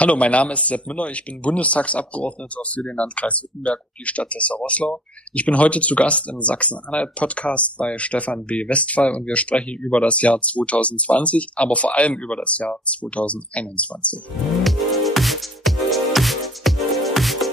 Hallo, mein Name ist Sepp Müller. Ich bin Bundestagsabgeordneter für den Landkreis Wittenberg und die Stadt Dessau-Rosslau. Ich bin heute zu Gast im Sachsen-Anhalt-Podcast bei Stefan B. Westphal und wir sprechen über das Jahr 2020, aber vor allem über das Jahr 2021.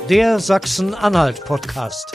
Der Sachsen-Anhalt-Podcast.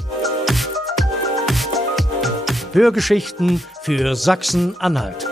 Hörgeschichten für Sachsen-Anhalt.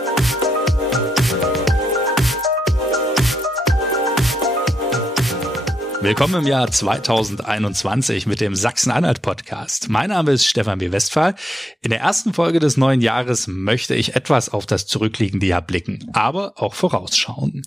Willkommen im Jahr 2021 mit dem Sachsen-Anhalt-Podcast. Mein Name ist Stefan B. Westphal. In der ersten Folge des neuen Jahres möchte ich etwas auf das zurückliegende Jahr blicken, aber auch vorausschauen.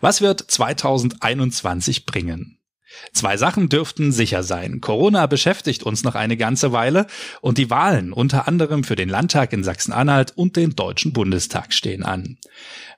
Was wird 2021 bringen? Zwei Sachen dürften sicher sein. Corona beschäftigt uns noch eine ganze Weile und die Wahlen unter anderem für den Landtag in Sachsen-Anhalt und den Deutschen Bundestag stehen an.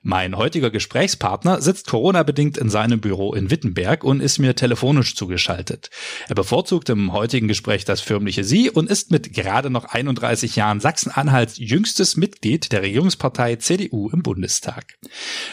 Mein heutiger Gesprächspartner sitzt Corona-bedingt in seinem Büro in Wittenberg und ist mir telefonisch zugeschaltet. Er bevorzugt im heutigen Gespräch das förmliche Sie und ist mit gerade noch 31 Jahren Sachsen-Anhalts jüngstes Mitglied der Regierungspartei CDU im Bundestag.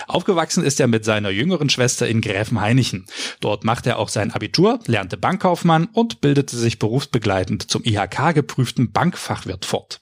Aufgewachsen ist er mit seiner jüngeren Schwester in Gräfenhainichen. Dort macht er auch sein Abitur, lernte Bankkaufmann und bildete sich berufsbegleitend zum IHK geprüften Bankfachwirt fort.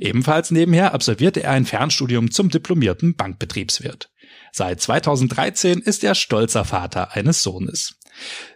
Ebenfalls nebenher absolvierte er ein Fernstudium zum diplomierten Bankbetrieb. Betriebswirt. Seit 2013 ist er stolzer Vater eines Sohnes.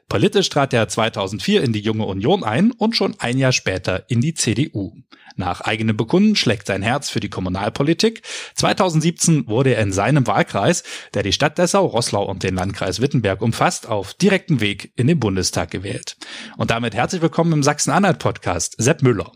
Politisch trat er 2004 in die Junge Union ein und schon ein Jahr später in die CDU. Nach eigenem Bekunden schlägt sein Herz für die Kommunalpolitik. 2017 wurde er in seinem Wahlkreis, der die Stadt Dessau, Rosslau und den Landkreis Wittenberg umfasst, auf direktem Weg in den Bundestag gewählt. Und damit herzlich willkommen im Sachsen-Anhalt-Podcast, Sepp Müller.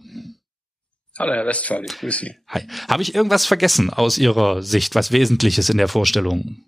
Hallo Herr Westphal, ich grüße Sie. Hi. Habe ich irgendwas vergessen aus Ihrer Sicht, was Wesentliches in der Vorstellung?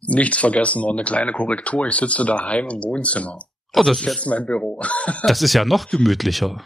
Nichts vergessen, nur eine kleine Korrektur. Ich sitze daheim im Wohnzimmer. Das, oh, das ist jetzt mein Büro. Das ist ja noch gemütlicher.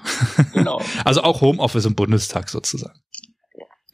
Genau. Also auch Homeoffice im Bundestag sozusagen.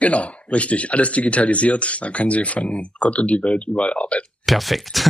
Genau, richtig. Alles digitalisiert. Da können Sie von Gott und die Welt überall arbeiten. Perfekt.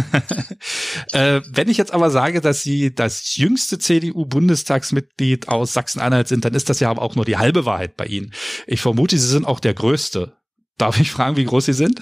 äh, wenn ich jetzt aber sage, dass Sie das jüngste CDU-Bundestagsmitglied aus Sachsen-Anhalt sind, dann ist das ja aber auch nur die halbe Wahrheit bei Ihnen. Ich vermute, Sie sind auch der Größte. Darf ich fragen, wie groß Sie sind?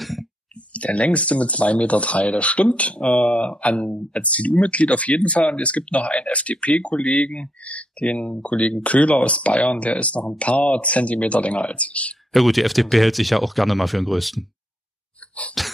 Der längste mit zwei Meter, drei, das stimmt. Äh, an, als CDU-Mitglied auf jeden Fall. Und es gibt noch einen FDP-Kollegen, den Kollegen Köhler aus Bayern, der ist noch ein paar Zentimeter länger als ich. Ja gut, die FDP hält sich ja auch gerne mal für den Größten.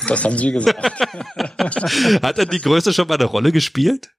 Das haben Sie gesagt. Hat denn die Größe schon mal eine Rolle gespielt?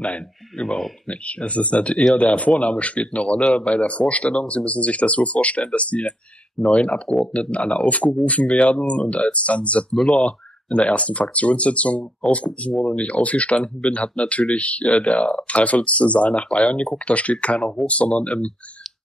Nein, überhaupt nicht. Es ist natürlich eher der Vorname spielt eine Rolle bei der Vorstellung. Sie müssen sich das so vorstellen, dass die neuen Abgeordneten alle aufgerufen werden und als dann Sepp Müller in der ersten Fraktionssitzung aufgerufen wurde und ich aufgestanden bin, hat natürlich äh, der dreiviertelste Saal nach Bayern geguckt. Da steht keiner hoch, sondern im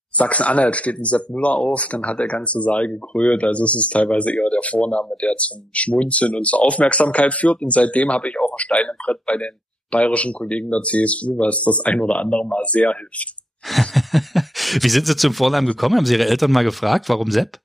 Sachsen-Anhalt steht ein Sepp Müller auf, dann hat der ganze Saal gekrölt. Also es ist teilweise eher der Vorname, der zum Schmunzeln und zur Aufmerksamkeit führt. Und seitdem habe ich auch ein Stein im Brett bei den bayerischen Kollegen der CSU, was das ein oder andere Mal sehr hilft. Wie sind Sie zum Vornamen gekommen? Haben Sie Ihre Eltern mal gefragt, warum Sepp?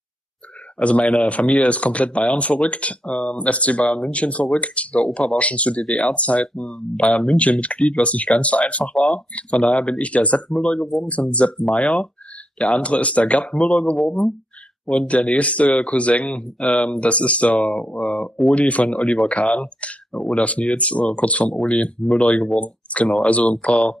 Also meine Familie ist komplett Bayern verrückt, ähm, FC Bayern München verrückt. Der Opa war schon zu DDR-Zeiten Bayern München Mitglied, was nicht ganz so einfach war. Von daher bin ich der Sepp Müller geworden von Sepp Meyer. Der andere ist der Gerd Müller geworden. Und der nächste Cousin, ähm, das ist der äh, Oli von Oliver Kahn, äh, Olaf Nils, äh, kurz vom Oli Müller geworden. Genau, also ein paar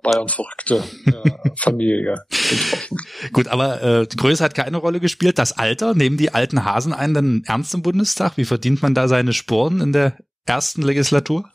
Bayern-verrückte äh, Familie. Gut, aber äh, die Größe hat keine Rolle gespielt. Das Alter, nehmen die alten Hasen einen dann ernst im Bundestag? Wie verdient man da seine Sporen in der ersten Legislatur?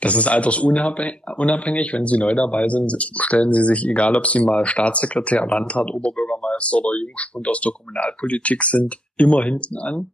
Das ist altersunabhängig. Wenn Sie neu dabei sind, stellen Sie sich, egal ob Sie mal Staatssekretär, Landrat, Oberbürgermeister oder Jungspund aus der Kommunalpolitik sind, immer hinten an.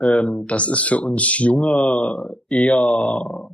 Ähm, das ist für uns Junge eher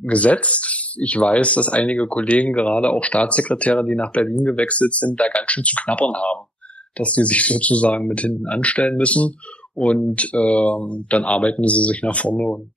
gesetzt. Ich weiß, dass einige Kollegen, gerade auch Staatssekretäre, die nach Berlin gewechselt sind, da ganz schön zu knabbern haben, dass die sich sozusagen mit hinten anstellen müssen. Und ähm, dann arbeiten sie sich nach vorne und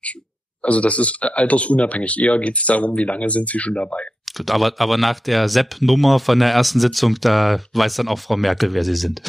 also das ist altersunabhängig. Eher geht es darum, wie lange sind sie schon dabei. Gut, aber, aber nach der Sepp-Nummer von der ersten Sitzung, da weiß dann auch Frau Merkel, wer sie sind.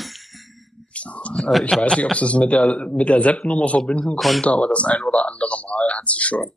Äh, ich weiß nicht, ob sie es mit der, mit der Sepp-Nummer verbinden konnte, aber das ein oder andere Mal hat sie schon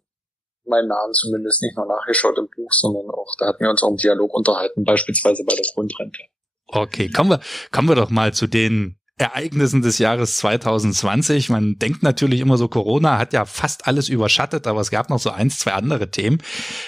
meinen Namen zumindest nicht nur nachgeschaut im Buch, sondern auch, da hatten wir uns auch im Dialog unterhalten, beispielsweise bei der Grundrente. Okay, kommen wir, kommen wir doch mal zu den Ereignissen des Jahres 2020. Man denkt natürlich immer so, Corona hat ja fast alles überschattet, aber es gab noch so eins, zwei andere Themen.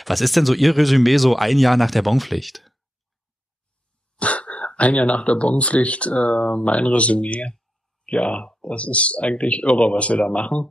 Was ist denn so Ihr Resümee so ein Jahr nach der Bonpflicht? Ein Jahr nach der Bonpflicht, äh, mein Resümee. Ja, das ist eigentlich irre, was wir da machen.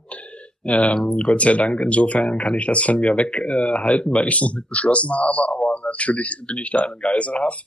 Ähm, Gott sei Dank, insofern kann ich das von mir weghalten, äh, weil ich es nicht beschlossen habe, aber natürlich bin ich da in Geiselhaft.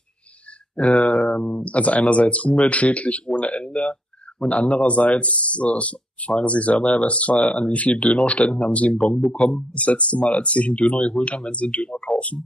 Ähm, also einerseits umweltschädlich ohne Ende und andererseits äh, fragen sich selber, Herr Westphal, an wie viele Dönerständen haben Sie einen Bon bekommen das letzte Mal, als Sie sich einen Döner geholt haben, wenn Sie einen Döner kaufen?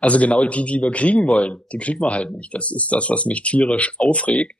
Also genau die, die wir kriegen wollen, die kriegen wir halt nicht. Das ist das, was mich tierisch aufregt.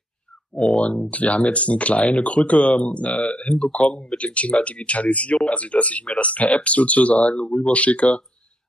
Und wir haben jetzt eine kleine Krücke äh, hinbekommen mit dem Thema Digitalisierung, also dass ich mir das per App sozusagen rüberschicke.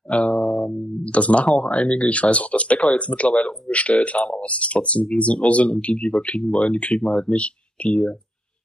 Ähm, das machen auch einige. Ich weiß auch, dass Bäcker jetzt mittlerweile umgestellt haben, aber es ist trotzdem riesen Irrsinn und die, die wir kriegen wollen, die kriegen wir halt nicht. Die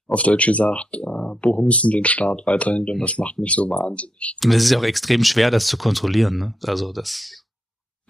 auf Deutsch gesagt, äh, behumsen den Staat weiterhin, denn das macht mich so wahnsinnig. Und es ist ja auch extrem schwer, das zu kontrollieren. Ne? Also das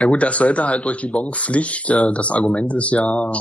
ja gut, das sollte halt durch die Bonpflicht, äh, das Argument ist ja,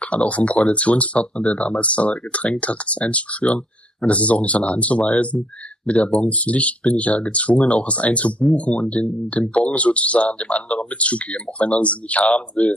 gerade auch vom Koalitionspartner, der damals da gedrängt hat, das einzuführen, und das ist auch nicht von der Hand zu weisen, mit der Bonpflicht bin ich ja gezwungen, auch es einzubuchen und den, den Bon sozusagen dem anderen mitzugeben, auch wenn er sie nicht haben will.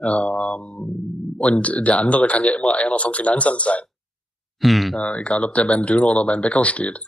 Ähm, und der andere kann ja immer einer vom Finanzamt sein. Hm. Äh, egal ob der beim Döner oder beim Bäcker steht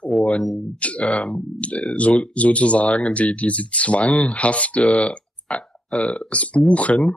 und ähm, so, sozusagen die, diese zwanghafte äh, das Buchen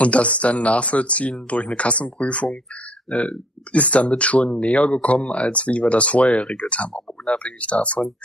und das dann nachvollziehen durch eine Kassenprüfung äh, ist damit schon näher gekommen, als wie wir das vorher geregelt haben. Aber unabhängig davon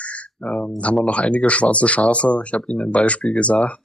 ähm, haben wir noch einige schwarze Schafe. Ich habe Ihnen ein Beispiel gesagt,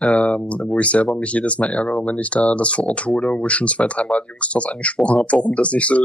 ähm, wo ich selber mich jedes Mal ärgere, wenn ich da das vor Ort hole, wo ich schon zwei, dreimal die Jungs drauf angesprochen habe, warum das nicht so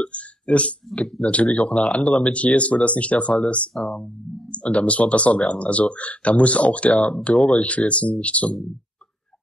ist. Gibt natürlich auch noch andere Metiers, wo das nicht der Fall ist. Ähm, und da müssen wir besser werden. Also da muss auch der Bürger, ich will jetzt nicht zum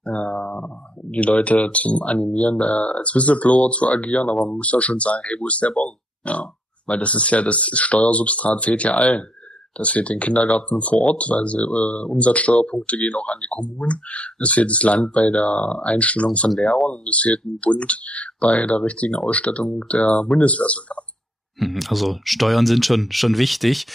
äh, die Leute zum Animieren, da als Whistleblower zu agieren, aber man muss ja schon sagen, hey, wo ist der Bon? Ja, weil das ist ja, das Steuersubstrat fehlt ja allen. Das fehlt den Kindergarten vor Ort, weil sie, äh, Umsatzsteuerpunkte gehen auch an die Kommunen. Es fehlt das Land bei der Einstellung von Lehrern es fehlt ein Bund bei der richtigen Ausstattung der Bundeswehrsoldaten. Mhm, also Steuern sind schon schon wichtig.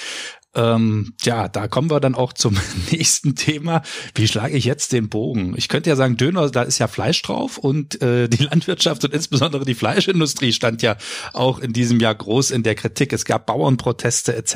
Ähm, ja, da kommen wir dann auch zum nächsten Thema. Wie schlage ich jetzt den Bogen? Ich könnte ja sagen, Döner, da ist ja Fleisch drauf und äh, die Landwirtschaft und insbesondere die Fleischindustrie stand ja auch in diesem Jahr groß in der Kritik. Es gab Bauernproteste etc.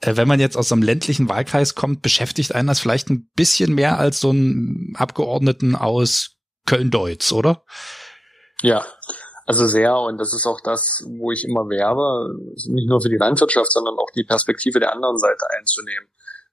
Äh, wenn man jetzt aus einem ländlichen Wahlkreis kommt, beschäftigt einen das vielleicht ein bisschen mehr als so ein Abgeordneten aus Köln-Deutz, oder? Ja, also sehr, und das ist auch das, wo ich immer werbe, nicht nur für die Landwirtschaft, sondern auch die Perspektive der anderen Seite einzunehmen.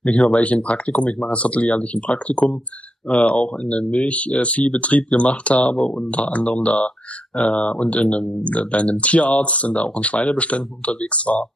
Nicht nur, weil ich im Praktikum, ich mache das vierteljährlich im Praktikum, äh, auch in einem Milchviehbetrieb gemacht habe, unter anderem da äh, und in einem, bei einem Tierarzt und da auch in Schweinebeständen unterwegs war.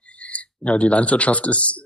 Ja, die Landwirtschaft ist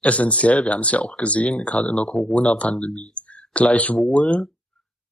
essentiell, wir haben es ja auch gesehen, gerade in der Corona-Pandemie. Gleichwohl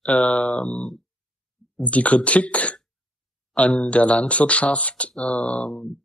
ähm, die Kritik an der Landwirtschaft, ähm,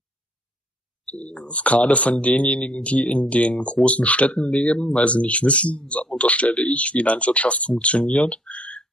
gerade von denjenigen, die in den großen Städten leben, weil sie nicht wissen, unterstelle ich, wie Landwirtschaft funktioniert,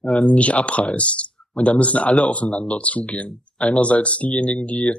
äh, nicht abreißt. Und da müssen alle aufeinander zugehen. Einerseits diejenigen, die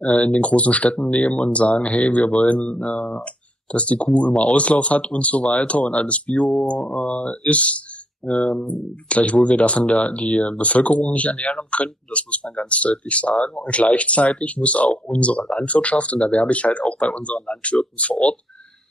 äh, in den großen Städten leben und sagen, hey, wir wollen, äh, dass die Kuh immer Auslauf hat und so weiter und alles Bio äh, ist ähm, gleichwohl wir davon der, die Bevölkerung nicht ernähren könnten, das muss man ganz deutlich sagen. Und gleichzeitig muss auch unsere Landwirtschaft, und da werbe ich halt auch bei unseren Landwirten vor Ort,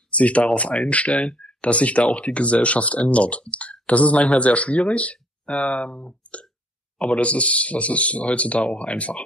sich darauf einstellen, dass sich da auch die Gesellschaft ändert. Das ist manchmal sehr schwierig, ähm, aber das ist, das ist heutzutage auch einfach.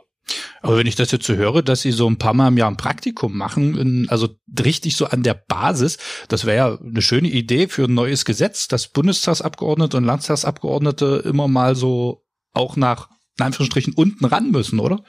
Aber wenn ich das jetzt so höre, dass sie so ein paar Mal im Jahr ein Praktikum machen, also richtig so an der Basis, das wäre ja eine schöne Idee für ein neues Gesetz, dass Bundestagsabgeordnete und Landtagsabgeordnete immer mal so auch nach, in Anführungsstrichen, unten ran müssen, oder?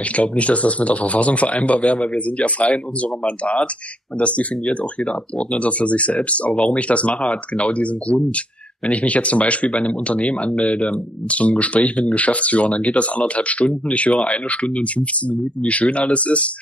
Ich glaube nicht, dass das mit der Verfassung vereinbar wäre, weil wir sind ja frei in unserem Mandat und das definiert auch jeder Abgeordnete für sich selbst. Aber warum ich das mache, hat genau diesen Grund. Wenn ich mich jetzt zum Beispiel bei einem Unternehmen anmelde zum Gespräch mit einem Geschäftsführer, dann geht das anderthalb Stunden. Ich höre eine Stunde und 15 Minuten, wie schön alles ist.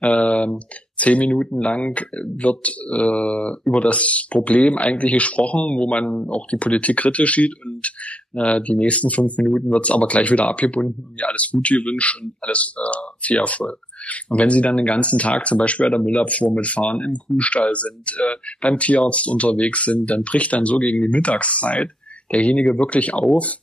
Ähm, zehn Minuten lang wird äh, über das Problem eigentlich gesprochen, wo man auch die Politik kritisch sieht und äh, die nächsten fünf Minuten wird es aber gleich wieder abgebunden und mir alles Gute gewünscht und alles äh, viel Erfolg. Und wenn Sie dann den ganzen Tag zum Beispiel bei der Müllabfuhr mitfahren, im Kuhstall sind, äh, beim Tierarzt unterwegs sind, dann bricht dann so gegen die Mittagszeit derjenige wirklich auf,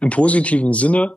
im positiven Sinne,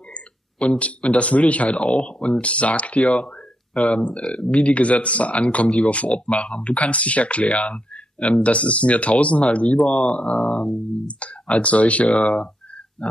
und, und das will ich halt auch und sag dir, ähm, wie die Gesetze ankommen, die wir vor Ort machen. Du kannst dich erklären. Ähm, das ist mir tausendmal lieber ähm, als solche äh,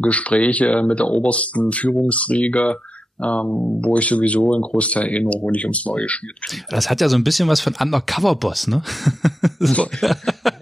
Gespräche mit der obersten Führungsriege, ähm, wo ich sowieso einen Großteil eh nur Honig ums Neue geschmiert kriege. Das hat ja so ein bisschen was von Undercover-Boss, ne? so.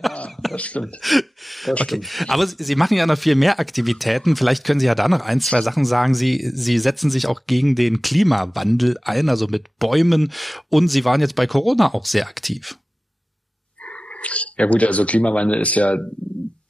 das stimmt. Das okay. Stimmt. Aber Sie machen ja noch viel mehr Aktivitäten. Vielleicht können Sie ja da noch ein, zwei Sachen sagen. Sie, Sie setzen sich auch gegen den Klimawandel ein, also mit Bäumen. Und Sie waren jetzt bei Corona auch sehr aktiv. Ja gut, also Klimawandel ist ja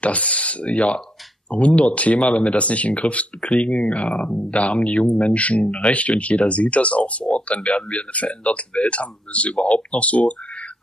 das ja 100 Thema, wenn wir das nicht in den Griff kriegen, äh, da haben die jungen Menschen recht und jeder sieht das auch vor Ort, dann werden wir eine veränderte Welt haben, wenn wir sie überhaupt noch so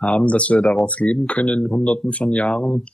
haben, dass wir darauf leben können in hunderten von Jahren.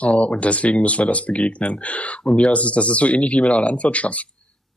Uh, und deswegen müssen wir das begegnen. Und ja, es ist, das ist so ähnlich wie mit der Landwirtschaft.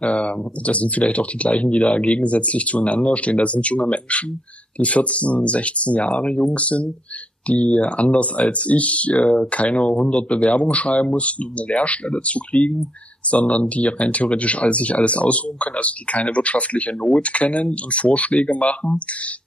Uh, das sind vielleicht auch die gleichen, die da gegensätzlich zueinander stehen. Das sind junge Menschen, die 14, 16 Jahre jung sind, die anders als ich uh, keine 100 Bewerbungen schreiben mussten, um eine Lehrstelle zu kriegen, sondern die rein theoretisch alles, sich alles ausruhen können, also die keine wirtschaftliche Not kennen und Vorschläge machen,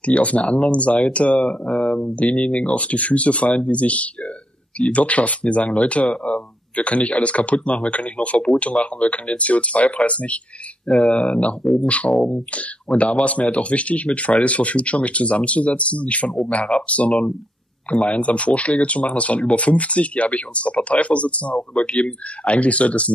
die auf einer anderen Seite ähm, denjenigen auf die Füße fallen, die sich äh, die Wirtschaften, die sagen, Leute, äh, wir können nicht alles kaputt machen, wir können nicht nur Verbote machen, wir können den CO2-Preis nicht äh, nach oben schrauben. Und da war es mir halt auch wichtig, mit Fridays for Future mich zusammenzusetzen, nicht von oben herab, sondern gemeinsam Vorschläge zu machen. Das waren über 50, die habe ich unserer Parteivorsitzenden auch übergeben. Eigentlich sollte es einen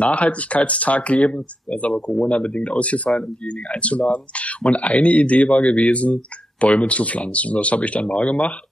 Nachhaltigkeitstag geben, der ist aber Corona-bedingt ausgefallen, um diejenigen einzuladen. Und eine Idee war gewesen, Bäume zu pflanzen. Und das habe ich dann mal gemacht.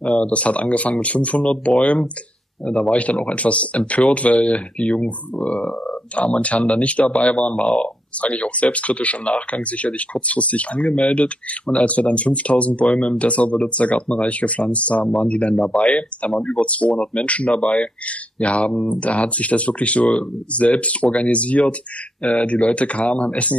Äh, das hat angefangen mit 500 Bäumen. Äh, da war ich dann auch etwas empört, weil die jungen äh, Damen und Herren da nicht dabei waren, war, sage ich auch selbstkritisch im Nachgang, sicherlich kurzfristig angemeldet. Und als wir dann 5000 Bäume im Dessau-Wörlitzer Gartenreich gepflanzt haben, waren die dann dabei. Da waren über 200 Menschen dabei. Wir haben, da hat sich das wirklich so selbst organisiert. Äh, die Leute kamen, haben Essen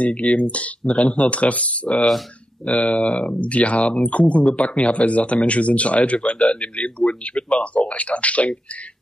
gegeben, ein Rentnertreff, äh, äh, die haben Kuchen gebacken gehabt, weil sie sagten, Mensch, wir sind zu alt, wir wollen da in dem Leben wohl nicht mitmachen. Das war auch recht anstrengend.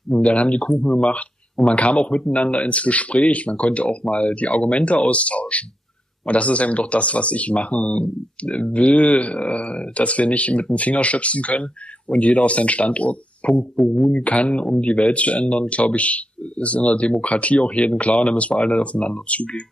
Und dann haben die Kuchen gemacht und man kam auch miteinander ins Gespräch. Man konnte auch mal die Argumente austauschen. Und das ist eben doch das, was ich machen will, äh, dass wir nicht mit dem Finger schöpfen können und jeder auf seinen Standortpunkt beruhen kann, um die Welt zu ändern, glaube ich, ist in der Demokratie auch jedem klar da müssen wir alle aufeinander zugehen.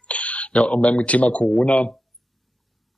Ja, und beim Thema Corona,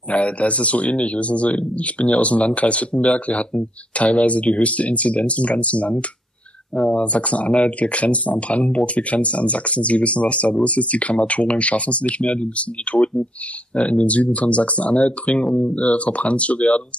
ja, da ist es so ähnlich. Wissen Sie, ich bin ja aus dem Landkreis Wittenberg. Wir hatten teilweise die höchste Inzidenz im ganzen Land. Äh, Sachsen-Anhalt, wir grenzen an Brandenburg, wir grenzen an Sachsen. Sie wissen, was da los ist. Die Krematorien schaffen es nicht mehr. Die müssen die Toten äh, in den Süden von Sachsen-Anhalt bringen, um äh, verbrannt zu werden.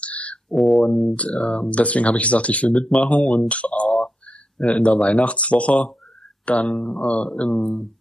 Und äh, deswegen habe ich gesagt, ich will mitmachen und war äh, in der Weihnachtswoche dann äh, im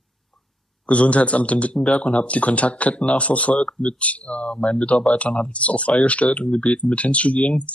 Gesundheitsamt in Wittenberg und habe die Kontaktketten nachverfolgt. Mit äh, meinen Mitarbeitern habe ich das auch freigestellt und gebeten, mit hinzugehen.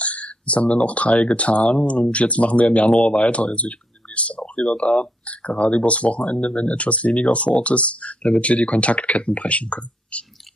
Das haben dann auch drei getan und jetzt machen wir im Januar weiter. Also ich demnächst dann auch wieder da, gerade übers Wochenende, wenn etwas weniger vor Ort ist, damit wir die Kontaktketten brechen können.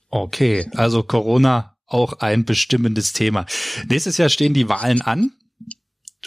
Okay, also Corona auch ein bestimmendes Thema. Nächstes Jahr stehen die Wahlen an.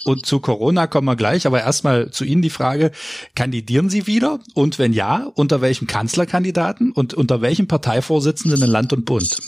Und zu Corona kommen wir gleich, aber erstmal zu Ihnen die Frage, kandidieren Sie wieder? Und wenn ja, unter welchem Kanzlerkandidaten und unter welchem Parteivorsitzenden in Land und Bund?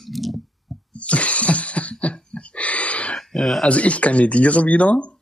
also ich kandidiere wieder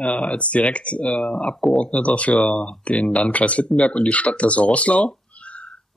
äh, als direkt äh, Abgeordneter für den Landkreis Wittenberg und die Stadt Dessau-Rosslau.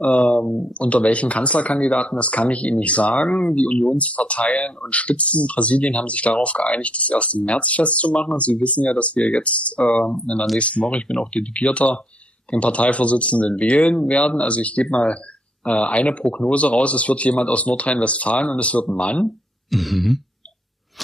Ähm, unter welchen Kanzlerkandidaten, das kann ich Ihnen nicht sagen. Die Unionsparteien und Spitzenpräsidien haben sich darauf geeinigt, das erst im März festzumachen. Sie wissen ja, dass wir jetzt äh, in der nächsten Woche, ich bin auch Delegierter, den Parteivorsitzenden wählen werden. Also ich gebe mal äh, eine Prognose raus. Es wird jemand aus Nordrhein-Westfalen und es wird ein Mann. Mhm.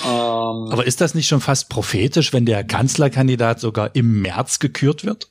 Ähm, Aber ist das nicht schon fast prophetisch, wenn der Kanzlerkandidat sogar im März gekürt wird?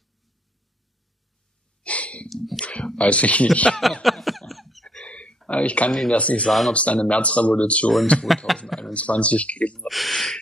Weiß ich nicht. Äh, ich kann Ihnen das nicht sagen, ob es da eine Märzrevolution 2021 geben wird.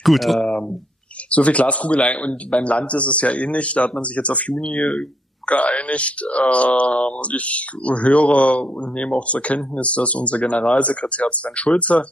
Gut. Ähm, so viel Glaskugelei. Und beim Land ist es ja ähnlich. Da hat man sich jetzt auf Juni geeinigt. Äh, ich höre und nehme auch zur Kenntnis, dass unser Generalsekretär Sven Schulze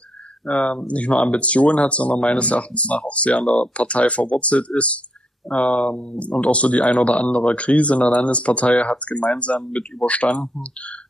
äh, nicht nur Ambitionen hat, sondern meines Erachtens nach auch sehr an der Partei verwurzelt ist ähm, und auch so die ein oder andere Krise in der Landespartei hat gemeinsam mit überstanden.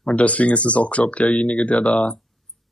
Und deswegen ist es auch, glaube ich, derjenige, der da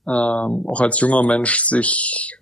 ähm, auch als junger Mensch sich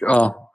ja,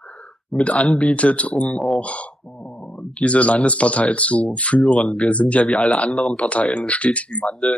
mit anbietet, um auch äh, diese Landespartei zu führen. Wir sind ja wie alle anderen Parteien in stetigem Wandel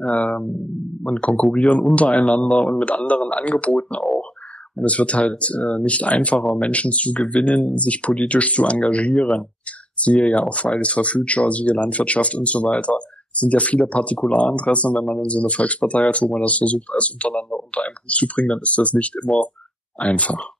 ähm, und konkurrieren untereinander und mit anderen Angeboten auch. Und es wird halt äh, nicht einfacher, Menschen zu gewinnen, sich politisch zu engagieren. Siehe ja auch Fridays for Future, siehe Landwirtschaft und so weiter. Es sind ja viele Partikularinteressen. Wenn man dann so eine Volkspartei hat, wo man das versucht, alles untereinander unter einen Hut zu bringen, dann ist das nicht immer einfach.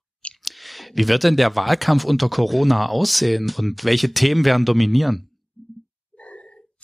Wie wird denn der Wahlkampf unter Corona aussehen und welche Themen werden dominieren?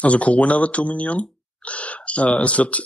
Also Corona wird dominieren. Äh, es wird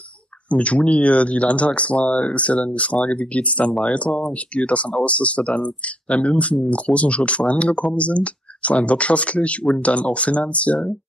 im Juni äh, die Landtagswahl ist ja dann die Frage, wie geht's dann weiter? Ich gehe davon aus, dass wir dann beim Impfen einen großen Schritt vorangekommen sind, vor allem wirtschaftlich und dann auch finanziell.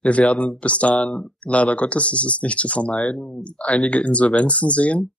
Wir werden bis dahin, leider Gottes, es ist nicht zu vermeiden, einige Insolvenzen sehen.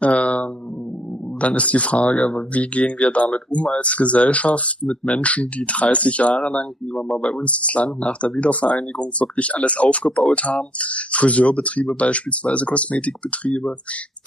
Ähm, dann ist die Frage, wie gehen wir damit um als Gesellschaft mit Menschen, die 30 Jahre lang, wie wir mal bei uns das Land nach der Wiedervereinigung wirklich alles aufgebaut haben, Friseurbetriebe beispielsweise, Kosmetikbetriebe,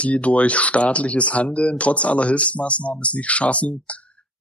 die durch staatliches Handeln trotz aller Hilfsmaßnahmen es nicht schaffen,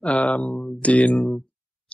ähm, den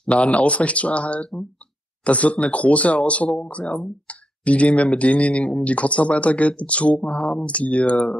Laden aufrechtzuerhalten. Das wird eine große Herausforderung werden. Wie gehen wir mit denjenigen um, die Kurzarbeitergeld bezogen haben, die äh,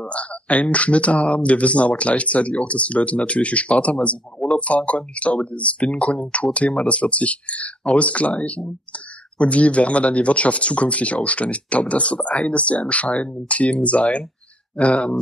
Einschnitte haben? Wir wissen aber gleichzeitig auch, dass die Leute natürlich gespart haben, weil sie in Urlaub fahren konnten. Ich glaube, dieses Binnenkonjunkturthema, das wird sich ausgleichen. Und wie werden wir dann die Wirtschaft zukünftig aufstellen? Ich glaube, das wird eines der entscheidenden Themen sein ähm,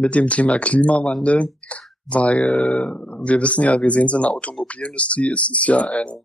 mit dem Thema Klimawandel, weil wir wissen ja, wir sehen es in der Automobilindustrie, es ist ja eine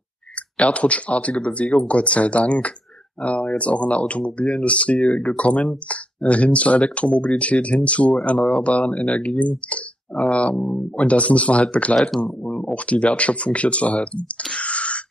erdrutschartige Bewegung, Gott sei Dank äh, jetzt auch in der Automobilindustrie gekommen, äh, hin zur Elektromobilität, hin zu erneuerbaren Energien. Ähm, und das müssen wir halt begleiten, um auch die Wertschöpfung hier zu halten.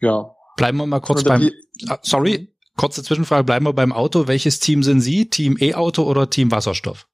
Ja. Bleiben wir mal kurz beim, ah, sorry, kurze Zwischenfrage, bleiben wir beim Auto. Welches Team sind Sie? Team E-Auto oder Team Wasserstoff?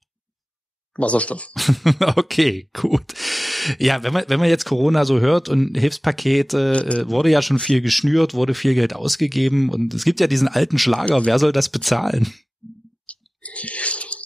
Wasserstoff. okay, gut. Ja, wenn man, wenn man jetzt Corona so hört und Hilfspakete, äh, wurde ja schon viel geschnürt, wurde viel Geld ausgegeben und es gibt ja diesen alten Schlager, wer soll das bezahlen?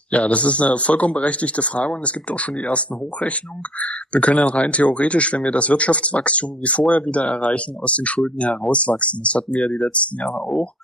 Ja, das ist eine vollkommen berechtigte Frage und es gibt auch schon die ersten Hochrechnungen. Wir können dann rein theoretisch, wenn wir das Wirtschaftswachstum wie vorher wieder erreichen, aus den Schulden herauswachsen. Das hatten wir ja die letzten Jahre auch.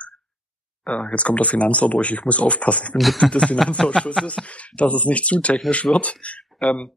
Äh, jetzt kommt der Finanzer durch, ich muss aufpassen, ich bin Mitglied des Finanzausschusses, dass es nicht zu technisch wird. Ähm,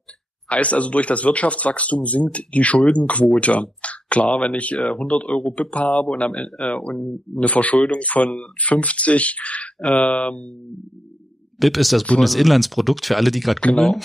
heißt also, durch das Wirtschaftswachstum sinkt die Schuldenquote. Klar, wenn ich äh, 100 Euro BIP habe und, am, äh, und eine Verschuldung von 50 ähm, BIP ist das Bundesinlandsprodukt für alle, die gerade genau,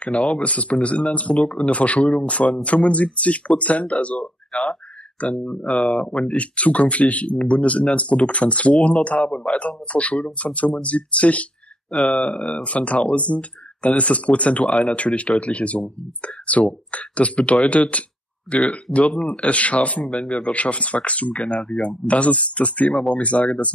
genau, ist das Bundesinlandsprodukt und eine Verschuldung von 75 Prozent, also ja, dann äh, und ich zukünftig ein Bundesinlandsprodukt von 200 habe und weiter eine Verschuldung von 75 äh, von 1000, dann ist das prozentual natürlich deutlich gesunken. So, das bedeutet, wir würden es schaffen, wenn wir Wirtschaftswachstum generieren. Und das ist das Thema, warum ich sage, das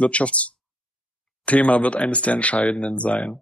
Wirtschaftsthema wird eines der entscheidenden sein.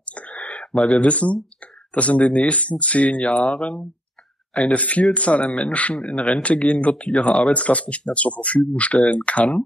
Weil wir wissen, dass in den nächsten zehn Jahren eine Vielzahl an Menschen in Rente gehen wird, die ihre Arbeitskraft nicht mehr zur Verfügung stellen kann.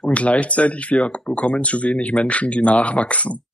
Und gleichzeitig wir bekommen zu wenig Menschen, die nachwachsen.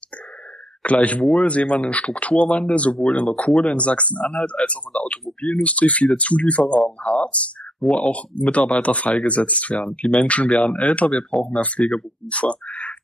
Gleichwohl sehen wir einen Strukturwandel, sowohl in der Kohle in Sachsen-Anhalt als auch in der Automobilindustrie, viele Zulieferer im Harz, wo auch Mitarbeiter freigesetzt werden. Die Menschen werden älter, wir brauchen mehr Pflegeberufe,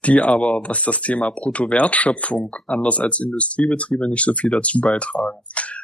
die aber, was das Thema Bruttowertschöpfung anders als Industriebetriebe nicht so viel dazu beitragen.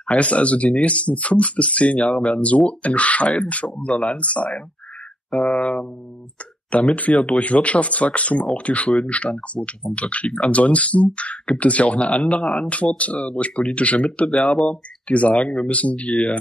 Heißt also, die nächsten fünf bis zehn Jahre werden so entscheidend für unser Land sein, ähm, damit wir durch Wirtschaftswachstum auch die Schuldenstandquote runterkriegen. Ansonsten gibt es ja auch eine andere Antwort äh, durch politische Mitbewerber, die sagen, wir müssen die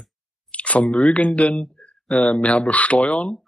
Vermögenden äh, mehr besteuern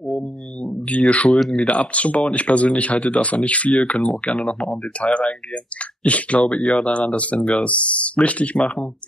um die Schulden wieder abzubauen. Ich persönlich halte davon nicht viel, können wir auch gerne nochmal im Detail reingehen. Ich glaube eher daran, dass wenn wir es richtig machen,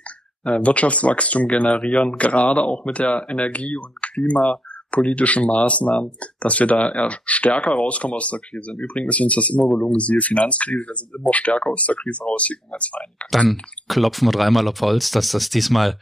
Wirtschaftswachstum generieren, gerade auch mit der Energie- und klimapolitischen Maßnahmen, dass wir da eher stärker rauskommen aus der Krise. Im Übrigen ist uns das immer gelungen, siehe Finanzkrise, wir sind immer stärker aus der Krise rausgegangen als Vereinigte. Dann klopfen wir dreimal auf Holz, dass das diesmal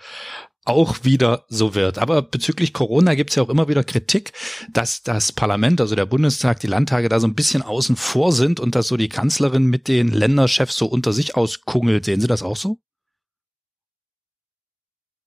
auch wieder so wird. Aber bezüglich Corona gibt es ja auch immer wieder Kritik, dass das Parlament, also der Bundestag, die Landtage da so ein bisschen außen vor sind und dass so die Kanzlerin mit den Länderchefs so unter sich auskungelt. Sehen Sie das auch so?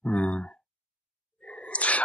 Hm.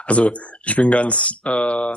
Also ich bin ganz äh,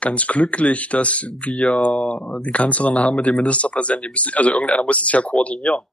ganz glücklich, dass wir die Kanzlerin haben mit dem Ministerpräsidenten. Die müssen, also irgendeiner muss es ja koordinieren.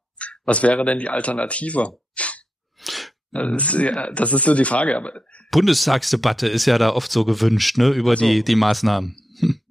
Was wäre denn die Alternative? Das ist, das ist so die Frage. Aber Bundestagsdebatte ist ja da oft so gewünscht, ne, über so. die, die Maßnahmen. Hm.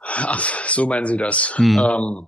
Ach, so meinen Sie das. Hm. Ähm,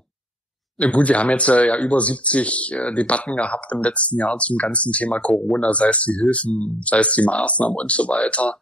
gut, wir haben jetzt äh, ja über 70 äh, Debatten gehabt im letzten Jahr zum ganzen Thema Corona, sei es die Hilfen, sei es die Maßnahmen und so weiter.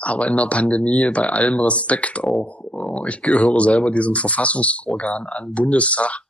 Aber in der Pandemie, bei allem Respekt auch, äh, ich gehöre selber diesem Verfassungsorgan an, Bundestag,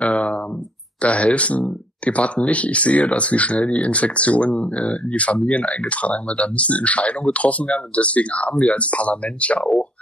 ähm, da helfen Debatten nicht. Ich sehe das, wie schnell die Infektion äh, in die Familien eingetragen wird. Da müssen Entscheidungen getroffen werden. Und deswegen haben wir als Parlament ja auch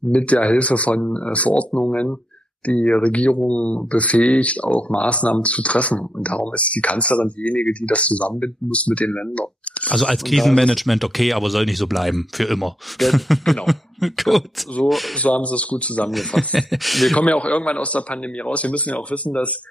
mit der Hilfe von äh, Verordnungen die Regierung befähigt, auch Maßnahmen zu treffen. Und darum ist die Kanzlerin diejenige, die das zusammenbinden muss mit den Ländern. Also als Krisenmanagement okay, aber soll nicht so bleiben, für immer. Ja, genau. gut. So, so haben sie es gut zusammengefasst. wir kommen ja auch irgendwann aus der Pandemie raus. Wir müssen ja auch wissen, dass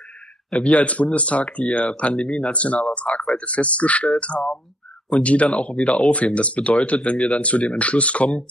wir als Bundestag die Pandemie nationaler Tragweite festgestellt haben und die dann auch wieder aufheben. Das bedeutet, wenn wir dann zu dem Entschluss kommen,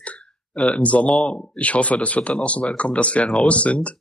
äh, im Sommer, ich hoffe, das wird dann auch so weit kommen, dass wir raus sind,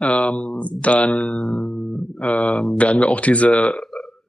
ähm, dann ähm, werden wir auch diese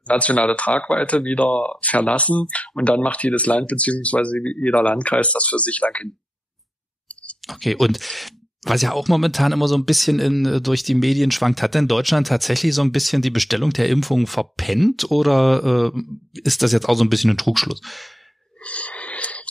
nationale Tragweite wieder verlassen und dann macht jedes Land beziehungsweise jeder Landkreis das für sich lang hin. Okay, und was ja auch momentan immer so ein bisschen in, durch die Medien schwankt, hat denn Deutschland tatsächlich so ein bisschen die Bestellung der Impfung verpennt oder äh, ist das jetzt auch so ein bisschen ein Trugschluss?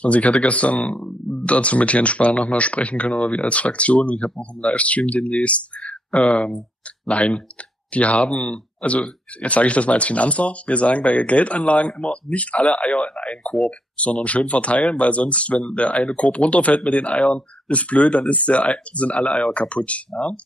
Also ich hatte gestern dazu mit Jens Spahn nochmal sprechen können, aber wir als Fraktion, ich habe auch im Livestream demnächst, ähm, nein, die haben, also jetzt sage ich das mal als Finanzer, wir sagen bei Geldanlagen immer nicht alle Eier in einen Korb, sondern schön verteilen, weil sonst, wenn der eine Korb runterfällt mit den Eiern, ist blöd, dann ist der, sind alle Eier kaputt. Ja?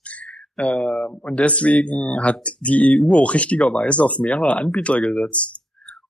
Äh, und deswegen hat die EU auch richtigerweise auf mehrere Anbieter gesetzt.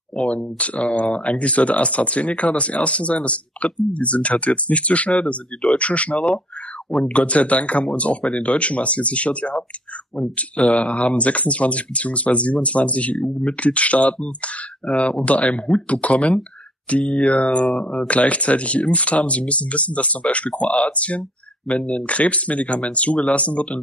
Und äh, eigentlich sollte AstraZeneca das erste sein, das sind die Briten, die sind halt jetzt nicht so schnell, da sind die Deutschen schneller. Und Gott sei Dank haben wir uns auch bei den Deutschen was gesichert gehabt und äh, haben 26 beziehungsweise 27 EU-Mitgliedstaaten äh, unter einem Hut bekommen, die äh, gleichzeitig geimpft haben. Sie müssen wissen, dass zum Beispiel Kroatien, wenn ein Krebsmedikament zugelassen wird in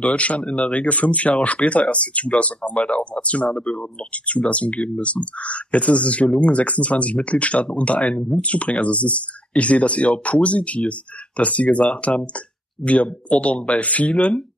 Deutschland, in der Regel fünf Jahre später erst die Zulassung haben, weil da auch nationale Behörden noch die Zulassung geben müssen. Jetzt ist es gelungen, 26 Mitgliedstaaten unter einen Hut zu bringen. Also es ist, ich sehe das eher positiv, dass die gesagt haben, wir ordern bei vielen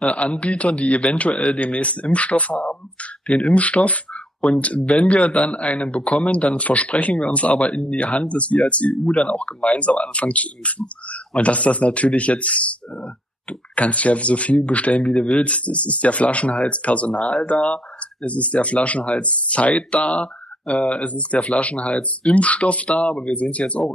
äh, Anbietern, die eventuell den nächsten Impfstoff haben, den Impfstoff. Und wenn wir dann einen bekommen, dann versprechen wir uns aber in die Hand, dass wir als EU dann auch gemeinsam anfangen zu impfen. Und dass das natürlich jetzt, äh, du kannst ja so viel bestellen, wie du willst. Es ist der Flaschenhals Personal da, es ist der Flaschenhals Zeit da, äh, es ist der Flaschenhals Impfstoff da, aber wir sehen es jetzt auch,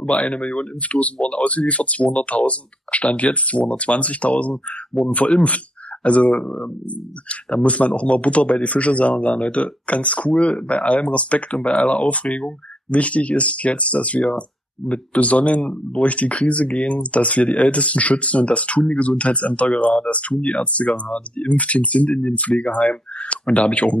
über eine Million Impfdosen wurden ausgeliefert, 200.000, Stand jetzt 220.000 wurden verimpft. Also ähm, da muss man auch immer Butter bei die Fische sagen und sagen, Leute, ganz cool, bei allem Respekt und bei aller Aufregung. Wichtig ist jetzt, dass wir mit besonnen durch die Krise gehen, dass wir die Ältesten schützen und das tun die Gesundheitsämter gerade, das tun die Ärzte gerade, die Impfteams sind in den Pflegeheimen und da habe ich auch ein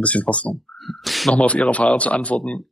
bisschen Hoffnung. Nochmal auf Ihre Frage zu antworten.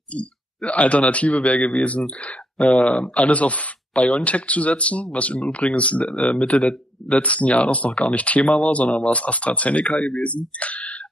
Alternative wäre gewesen, äh, alles auf BioNTech zu setzen, was im Übrigen äh, Mitte letzten Jahres noch gar nicht Thema war, sondern war es AstraZeneca gewesen.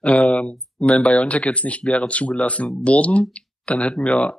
Ähm, wenn BioNTech jetzt nicht wäre zugelassen worden, dann hätten wir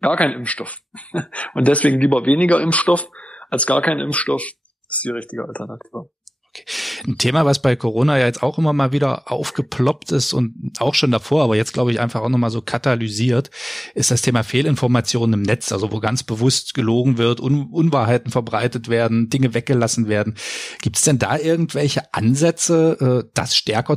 gar keinen Impfstoff. Und deswegen lieber weniger Impfstoff als gar kein Impfstoff. Das ist die richtige Alternative. Okay. Ein Thema, was bei Corona ja jetzt auch immer mal wieder aufgeploppt ist und auch schon davor, aber jetzt glaube ich einfach auch nochmal so katalysiert, ist das Thema Fehlinformationen im Netz, also wo ganz bewusst gelogen wird, Un Unwahrheiten verbreitet werden, Dinge weggelassen werden. Gibt es denn da irgendwelche Ansätze, äh, das stärker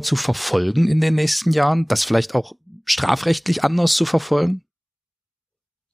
zu verfolgen in den nächsten Jahren, das vielleicht auch strafrechtlich anders zu verfolgen?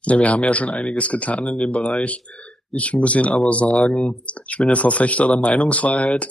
Ja, wir haben ja schon einiges getan in dem Bereich. Ich muss Ihnen aber sagen, ich bin ein Verfechter der Meinungsfreiheit,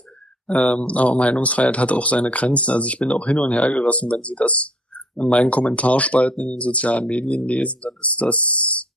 ähm, aber Meinungsfreiheit hat auch seine Grenzen. Also ich bin auch hin und her gerissen, wenn Sie das in meinen Kommentarspalten in den sozialen Medien lesen, dann ist das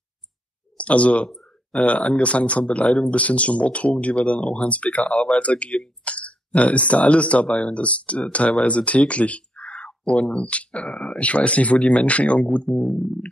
also äh, angefangen von Beleidigung bis hin zu Morddrohungen, die wir dann auch ans BKA weitergeben, äh, ist da alles dabei und das äh, teilweise täglich. Und äh, ich weiß nicht, wo die Menschen ihren guten,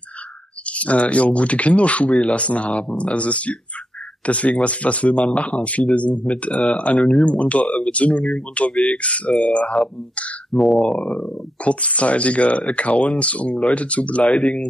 äh, ihre gute Kinderschuhe gelassen haben. Also ist die, deswegen, was, was will man machen? Viele sind mit äh, anonym unter, äh, mit Synonym unterwegs, äh, haben nur äh, kurzzeitige Accounts, um Leute zu beleidigen.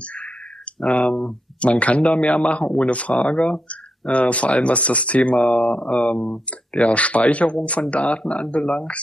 Ähm, man kann da mehr machen, ohne Frage. Äh, vor allem was das Thema ähm, der Speicherung von Daten anbelangt.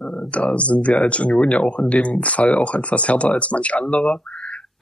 Äh, da sind wir als Union ja auch in dem Fall auch etwas härter als manch andere.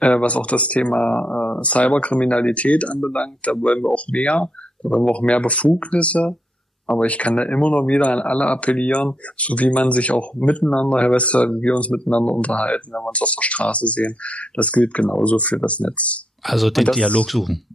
Äh, was auch das Thema äh, Cyberkriminalität anbelangt, da wollen wir auch mehr. Da wollen wir auch mehr Befugnisse. Aber ich kann da immer noch wieder an alle appellieren, so wie man sich auch miteinander, Herr Wester, wie wir uns miteinander unterhalten, wenn wir uns auf der Straße sehen. Das gilt genauso für das Netz. Also den das, Dialog suchen.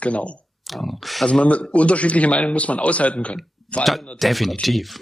Genau. Ja. Also man, unterschiedliche Meinungen muss man aushalten können. Da, definitiv.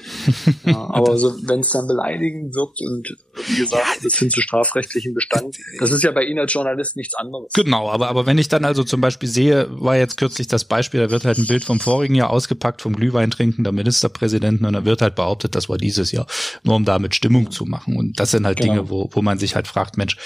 Ja, aber so, wenn es dann beleidigend wird und wie gesagt, bis hin zu strafrechtlichen Bestand, das ist ja bei Ihnen als Journalist nichts anderes. Genau, aber, aber wenn ich dann also zum Beispiel sehe, war jetzt kürzlich das Beispiel, da wird halt ein Bild vom vorigen Jahr ausgepackt, vom Glühwein trinken der Ministerpräsidenten und da wird halt behauptet, das war dieses Jahr, nur um damit Stimmung zu machen. Und das sind halt genau. Dinge, wo, wo man sich halt fragt, Mensch,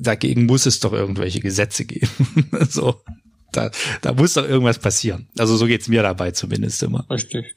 dagegen muss es doch irgendwelche Gesetze geben. so. Da, da muss doch irgendwas passieren. Also so geht's mir dabei zumindest immer. Richtig.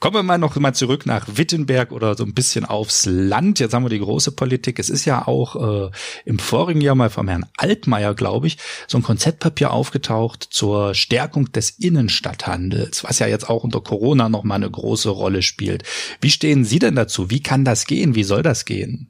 Kommen wir mal noch mal zurück nach Wittenberg oder so ein bisschen aufs Land. Jetzt haben wir die große Politik. Es ist ja auch äh, im vorigen Jahr mal vom Herrn Altmaier, glaube ich, so ein Konzeptpapier aufgetaucht zur Stärkung des Innenstadthandels, was ja jetzt auch unter Corona noch mal eine große Rolle spielt. Wie stehen Sie denn dazu? Wie kann das gehen? Wie soll das gehen?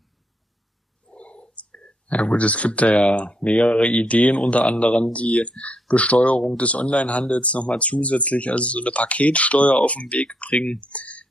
Ja gut, es gibt ja mehrere Ideen, unter anderem die Besteuerung des Onlinehandels nochmal zusätzlich, also so eine Paketsteuer auf den Weg bringen.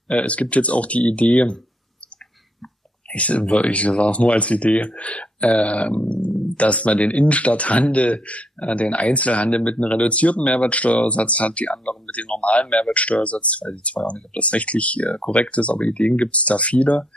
Äh, es gibt jetzt auch die Idee, ich, ich sage es nur als Idee, ähm, dass man den Innenstadthandel, äh, den Einzelhandel mit einem reduzierten Mehrwertsteuersatz hat, die anderen mit dem normalen Mehrwertsteuersatz. Weiß ich zwar auch nicht, ob das rechtlich äh, korrekt ist, aber Ideen gibt es da viele.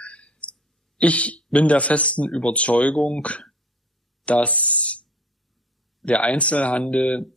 Ich bin der festen Überzeugung, dass der Einzelhandel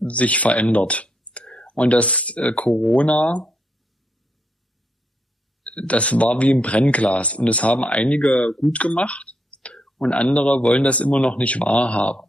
sich verändert und dass äh, Corona das war wie ein Brennglas und das haben einige gut gemacht und andere wollen das immer noch nicht wahrhaben.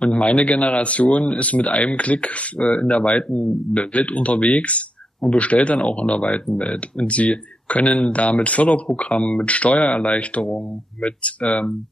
Und meine Generation ist mit einem Klick äh, in der weiten Welt unterwegs und bestellt dann auch in der weiten Welt. Und sie können da mit Förderprogrammen, mit Steuererleichterungen, mit ähm,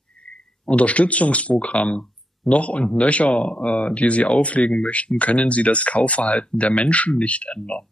Unterstützungsprogramm noch und nöcher, äh, die Sie auflegen möchten, können Sie das Kaufverhalten der Menschen nicht ändern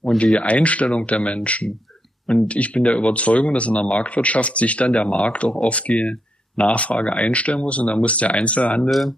und die Einstellung der Menschen. Und ich bin der Überzeugung, dass in der Marktwirtschaft sich dann der Markt auch auf die Nachfrage einstellen muss und da muss der Einzelhandel,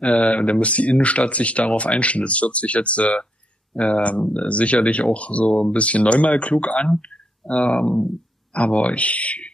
äh, da muss die Innenstadt sich darauf einstellen. Das hört sich jetzt äh, äh, sicherlich auch so ein bisschen neunmal klug an, ähm, aber ich,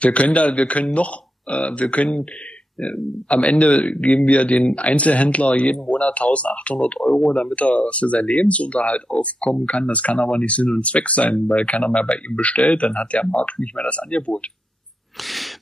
wir können da, wir können noch wir können äh, am Ende geben wir den Einzelhändler jeden Monat 1800 Euro, damit er für seinen Lebensunterhalt aufkommen kann. Das kann aber nicht Sinn und Zweck sein, weil keiner mehr bei ihm bestellt, dann hat der Markt nicht mehr das Angebot.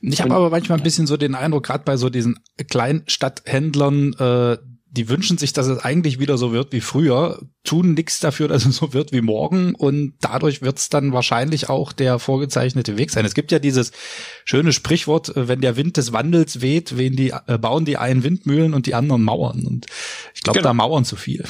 Ich habe aber manchmal ein bisschen so den Eindruck, gerade bei so diesen Kleinstadthändlern, äh, die wünschen sich, dass es eigentlich wieder so wird wie früher, tun nichts dafür, dass es so wird wie morgen und dadurch wird es dann wahrscheinlich auch der vorgezeichnete Weg sein. Es gibt ja dieses schöne Sprichwort, äh, wenn der Wind des Wandels weht, wen die, äh, bauen die einen Windmühlen und die anderen Mauern. Und ich glaube, genau. da mauern zu viel.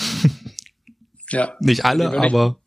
Ja. Nicht alle, aber.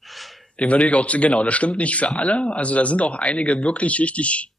den würde ich auch, genau, das stimmt nicht für alle. Also da sind auch einige wirklich richtig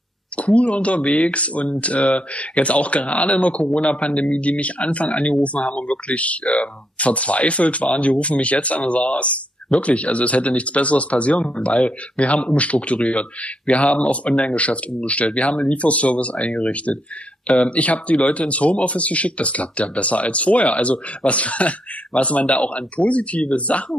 cool unterwegs und äh, jetzt auch gerade in der Corona-Pandemie, die mich Anfang angerufen haben und wirklich äh, verzweifelt waren, die rufen mich jetzt an und sagen, Wirklich, also es hätte nichts Besseres passieren können, weil wir haben umstrukturiert. Wir haben auf Online-Geschäft umgestellt. Wir haben einen Lieferservice eingerichtet. Ähm, ich habe die Leute ins Homeoffice geschickt. Das klappt ja besser als vorher. Also was, was man da auch an positive Sachen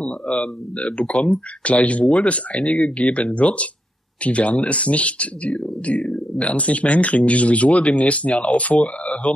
ähm, bekommt, gleichwohl es einige geben wird, die werden es nicht, die, die werden es nicht mehr hinkriegen, die sowieso in den nächsten Jahren aufhören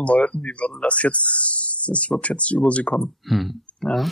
wollten, die würden das jetzt, das wird jetzt über sie kommen. Hm. Ja.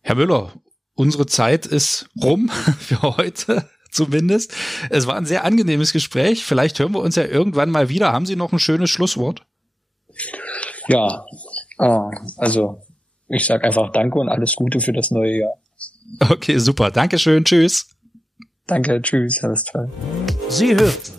Herr Müller, unsere Zeit ist rum für heute zumindest. Es war ein sehr angenehmes Gespräch. Vielleicht hören wir uns ja irgendwann mal wieder. Haben Sie noch ein schönes Schlusswort? Ja, ah, also ich sage einfach Danke und alles Gute für das neue Jahr. Okay, super. Dankeschön. Tschüss. Danke. Tschüss, Herr Westphal. Sie hörten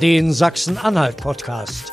den Sachsen-Anhalt-Podcast.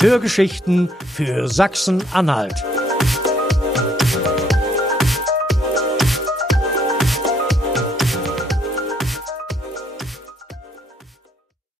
Hörgeschichten für Sachsen-Anhalt.